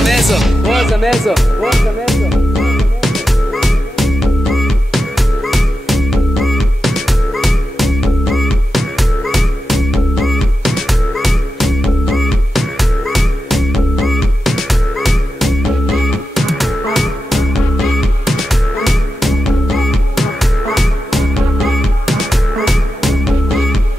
meso, once meso, once meso.